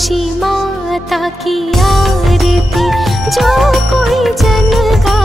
संतोषी माता की आरती जो कोई जन गावे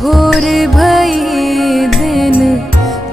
भोर भई दिन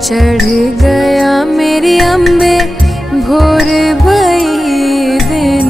चढ़ गया मेरी अम्बे भोर भई दिन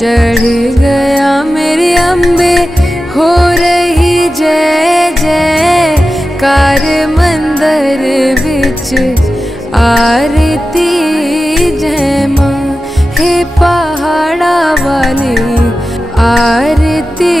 चढ़ गया मेरी अम्बे हो रही जय जय कार मंदिर बिच आरती जय माँ हे पहाड़ा वाली आरती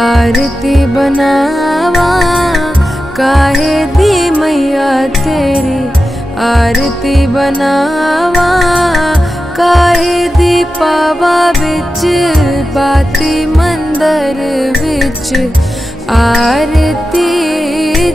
आरती बनावा काहे दी मैया तेरी आरती बनावा काहे दी पावा बिच बाती मंदिर बिच। आरती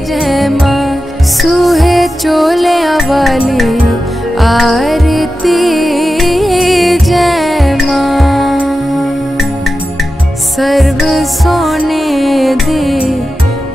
जय माँ सूहे चोले आरती सोने दी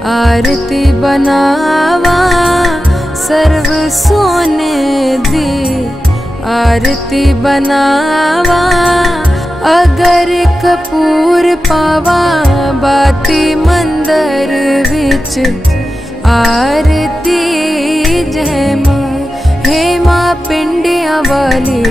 आरती बनावा। सर्व सोने दी आरती बनावा। अगर कपूर पावा बाती मंदिर विच। आरती जय माँ हे माँ पिंडिया वाली।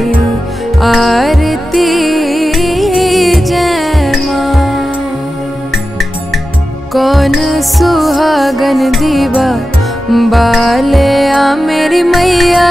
आरती कौन सुहागन दीवा? बाले आ मेरी मैया,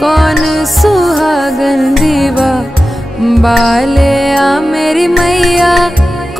कौन सुहागन दीवा? बाले आ मेरी मैया,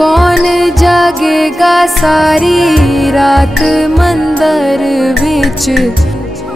कौन जागेगा सारी रात मंदिर बिच?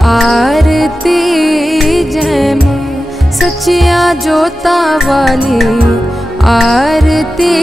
आरती जय माँ सच्चिया जोता वाली आरती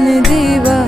सुहागन दीवा।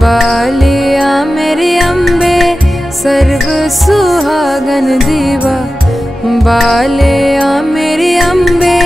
बालिया मेरी अम्बे सर्व सुहागन दीवा। बालिया मेरी अम्बे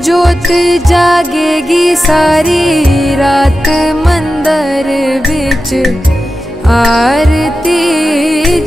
जोत जागेगी सारी रात मंदिर बिच। आरती,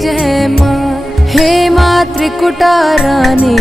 जय माँ। हे माँ त्रिकुटा रानी,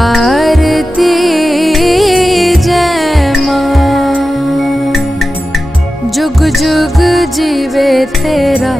आरती। जीवे तेरा,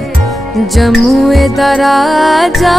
जमुए दराजा,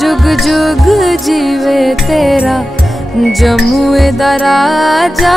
जुग जुग जीवे तेरा, जमुए दराजा,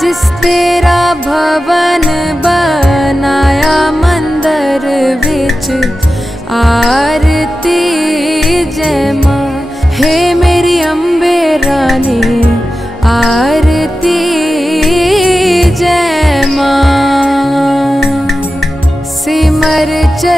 जिस तेरा भवन बनाया मंदिर बिच, आरती जय माँ, हे मेरी अम्बे रानी, आरती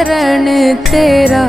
चरण तेरा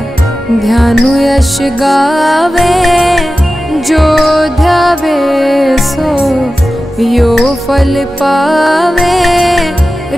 ध्यानु यश गावे जो ध्यावे सो यो फल पावे।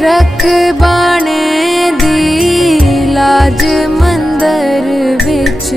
रख बाणे दी लाज मंदिर बिच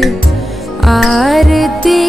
आरती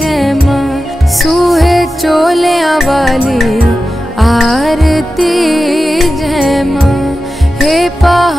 जय माँ सूहे चोलिया वाली। आरती माँ हे पहाड़ा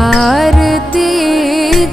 आरती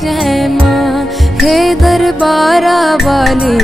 जय माँ हे दरबारा वाली